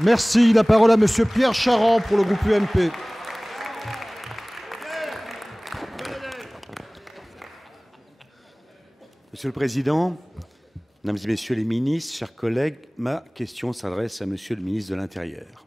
Merci. La parole à Monsieur Pierre Charan pour le groupe UMP. Monsieur le Président, Mesdames et Messieurs les ministres, chers collègues, ma question s'adresse à Monsieur le ministre de l'Intérieur.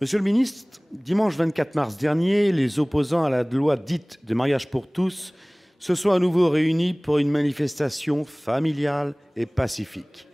Monsieur le ministre, dimanche 24 mars dernier, les opposants à la loi dite de mariage pour tous se sont à nouveau réunis pour une manifestation familiale et pacifique.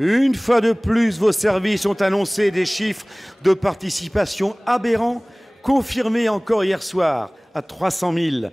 Une fois de plus, vos services ont annoncé des chiffres de participation aberrants, confirmés encore hier soir à 300 000,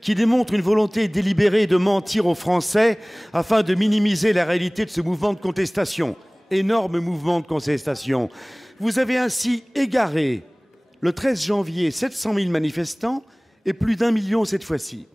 qui démontrent une volonté délibérée de mentir aux Français afin de minimiser la réalité de ce mouvement de contestation. Énorme mouvement de contestation. Vous avez ainsi égaré, le 13 janvier, 700 000 manifestants et plus d'un million cette fois-ci.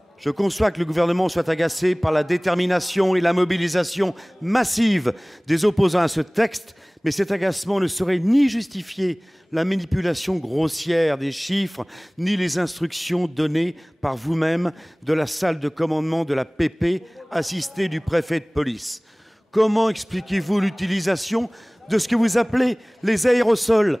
Je conçois que le gouvernement soit agacé par la détermination et la mobilisation massive des opposants à ce texte, mais cet agacement ne saurait ni justifier la manipulation grossière des chiffres, ni les instructions données par vous-même de la salle de commandement de la PP, assistée du préfet de police. Comment expliquez-vous l'utilisation de ce que vous appelez les aérosols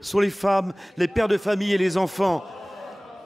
sur les femmes, les pères de famille et les enfants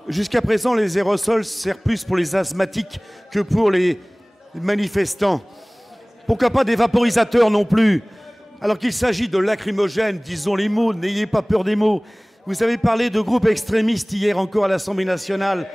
Jusqu'à présent, les aérosols servent plus pour les asthmatiques que pour les manifestants. Pourquoi pas des vaporisateurs non plus? Alors qu'il s'agit de lacrymogènes, disons les mots, n'ayez pas peur des mots. Vous avez parlé de groupes extrémistes hier encore à l'Assemblée nationale,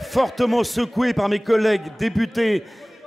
fortement secoués par mes collègues députés.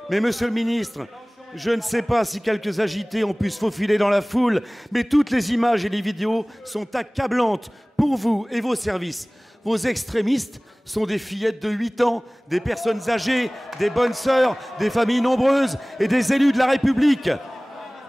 Mais monsieur le ministre, je ne sais pas si quelques agités ont pu se faufiler dans la foule, mais toutes les images et les vidéos sont accablantes pour vous et vos services. Vos extrémistes sont des fillettes de 8 ans, des personnes âgées, des bonnes sœurs, des familles nombreuses et des élus de la République.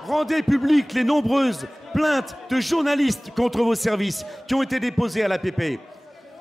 Rendez publiques les nombreuses plaintes de journalistes contre vos services qui ont été déposées à l'APP.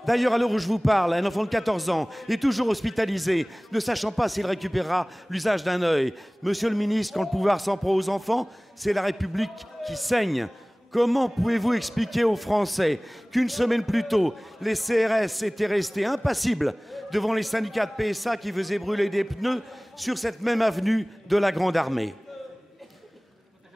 D'ailleurs, à l'heure où je vous parle, un enfant de 14 ans est toujours hospitalisé, ne sachant pas s'il récupérera l'usage d'un œil. Monsieur le ministre, quand le pouvoir s'en prend aux enfants, c'est la République qui saigne. Comment pouvez-vous expliquer aux Français qu'une semaine plus tôt, les CRS étaient restés impassibles devant les syndicats de PSA qui faisaient brûler des pneus sur cette même avenue de la Grande Armée?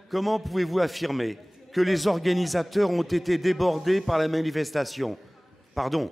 Comment pouvez-vous affirmer que les organisateurs ont été débordés par la manifestation? Pardon,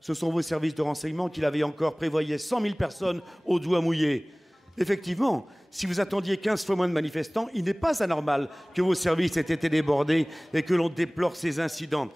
ce sont vos services de renseignement qui l'avaient encore prévoyé. 100 000 personnes au doigt mouillé. Effectivement, si vous attendiez 15 fois moins de manifestants, il n'est pas anormal que vos services aient été débordés et que l'on déplore ces incidents.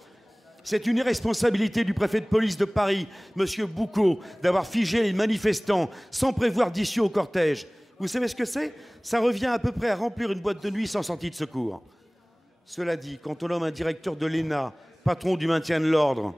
C'est une irresponsabilité du préfet de police de Paris, M. Boucault, d'avoir figé les manifestants sans prévoir d'issue au cortège. Vous savez ce que c'est? Ça revient à peu près à remplir une boîte de nuit sans sortie de secours. Cela dit, quand on nomme un directeur de l'ENA, patron du maintien de l'ordre,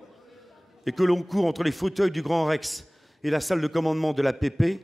et que l'on court entre les fauteuils du Grand Rex et la salle de commandement de la PP,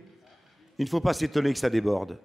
il ne faut pas s'étonner que ça déborde.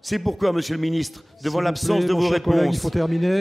C'est pourquoi, Monsieur le Ministre, devant l'absence de vos réponses,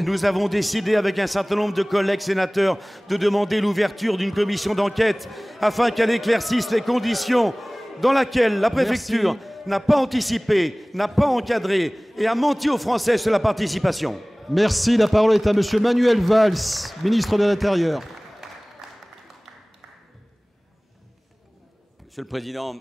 nous avons décidé avec un certain nombre de collègues sénateurs de demander l'ouverture d'une commission d'enquête afin qu'elle éclaircisse les conditions dans lesquelles la préfecture n'a pas anticipé, n'a pas encadré et a menti aux Français sur la participation. Merci. La parole est à Monsieur Manuel Valls, ministre de l'Intérieur. Monsieur le Président,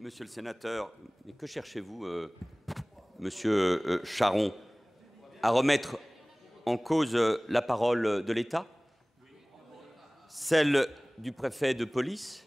Monsieur le sénateur, que cherchez-vous, euh, Monsieur euh, Charon, à remettre en cause euh, la parole de l'État, celle du préfet de police,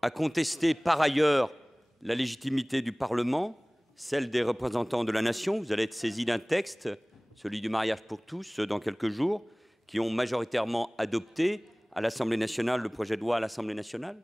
à contester par ailleurs la légitimité du Parlement, celle des représentants de la nation? Vous allez être saisi d'un texte, celui du mariage pour tous, dans quelques jours, qui ont majoritairement adopté à l'Assemblée nationale le projet de loi à l'Assemblée nationale?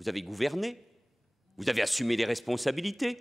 Vous avez gouverné, vous avez assumé des responsabilités.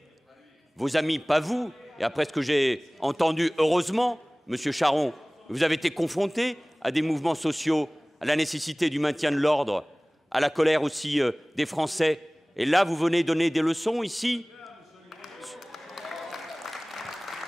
Vos amis, pas vous. Et après ce que j'ai entendu, heureusement, Monsieur Charon, vous avez été confronté à des mouvements sociaux, à la nécessité du maintien de l'ordre, à la colère aussi euh, des Français. Et là, vous venez donner des leçons ici.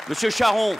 Monsieur Charon,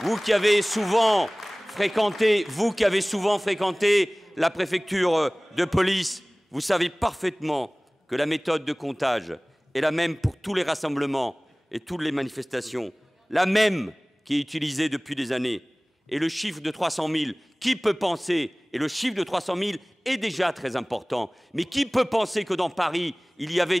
vous qui avez souvent fréquenté, vous qui avez souvent fréquenté la préfecture euh, de police, vous savez parfaitement que la méthode de comptage est la même pour tous les rassemblements et toutes les manifestations, la même qui est utilisée depuis des années. Et le chiffre de 300 000, qui peut penser, et le chiffre de 300 000 est déjà très important, mais qui peut penser que dans Paris, il y avait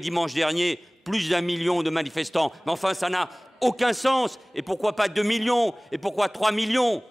dimanche dernier plus d'un million de manifestants? Mais enfin, ça n'a aucun sens. Et pourquoi pas 2 millions? Et pourquoi 3 millions?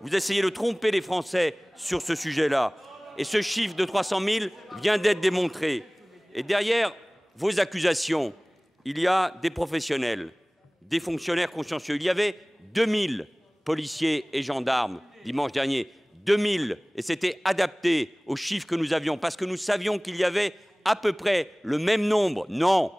Vous essayez de tromper les Français sur ce sujet-là. Et ce chiffre de 300 000 vient d'être démontré. Et derrière vos accusations, il y a des professionnels, des fonctionnaires consciencieux. Il y avait 2000 policiers et gendarmes dimanche dernier. 2000 et c'était adapté aux chiffres que nous avions parce que nous savions qu'il y avait à peu près le même nombre. Non,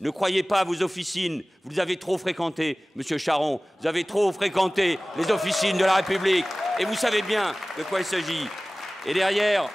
ne croyez pas à vos officines, vous les avez trop fréquentées, Monsieur Charon, vous avez trop fréquenté les officines de la République et vous savez bien de quoi il s'agit. Et derrière,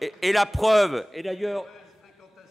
et, la preuve, et d'ailleurs,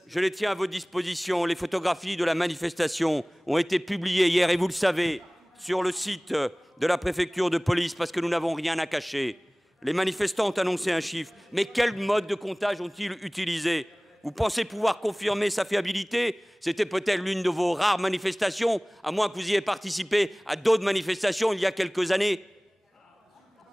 je les tiens à votre disposition, les photographies de la manifestation ont été publiées hier, et vous le savez, sur le site de la préfecture de police parce que nous n'avons rien à cacher. Les manifestants ont annoncé un chiffre. Mais quel mode de comptage ont-ils utilisé? Vous pensez pouvoir confirmer sa fiabilité? C'était peut-être l'une de vos rares manifestations, à moins que vous y ayez participé à d'autres manifestations il y a quelques années.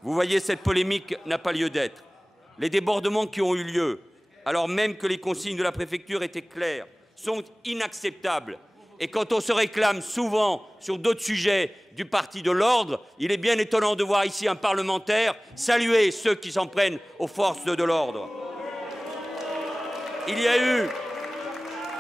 Vous voyez, cette polémique n'a pas lieu d'être. Les débordements qui ont eu lieu, alors même que les consignes de la préfecture étaient claires, sont inacceptables et quand on se réclame souvent sur d'autres sujets du parti de l'ordre, il est bien étonnant de voir ici un parlementaire saluer ceux qui s'en prennent aux forces de l'ordre. Il y a eu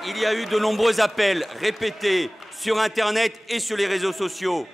il y a eu de nombreux appels répétés sur internet et sur les réseaux sociaux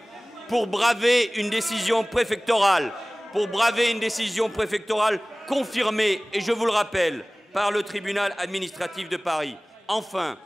pour braver une décision préfectorale, pour braver une décision préfectorale confirmée et je vous le rappelle par le tribunal administratif de Paris. Enfin,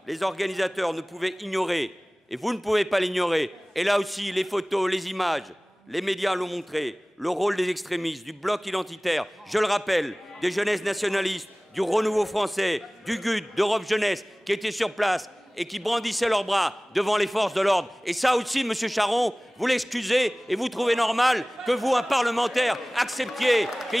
les organisateurs ne pouvaient ignorer, et vous ne pouvez pas l'ignorer, et là aussi les photos, les images, les médias l'ont montré, le rôle des extrémistes, du bloc identitaire, je le rappelle, des jeunesses nationalistes, du renouveau français, du GUD, d'Europe Jeunesse, qui étaient sur place et qui brandissaient leurs bras devant les forces de l'ordre. Et ça aussi, Monsieur Charon, vous l'excusez et vous trouvez normal que vous, un parlementaire, acceptiez qu'il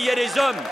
y ait des hommes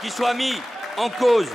qui soient mis en cause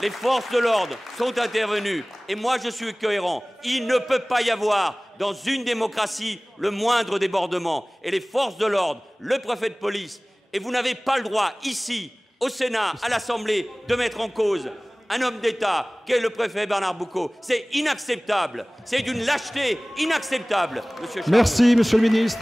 les forces de l'ordre sont intervenues. Et moi, je suis cohérent. Il ne peut pas y avoir, dans une démocratie, le moindre débordement. Et les forces de l'ordre, le préfet de police, et vous n'avez pas le droit, ici, au Sénat, à l'Assemblée, de mettre en cause un homme d'État qu'est le préfet Bernard Boucault. C'est inacceptable. C'est d'une lâcheté inacceptable, Monsieur Merci, Monsieur le ministre.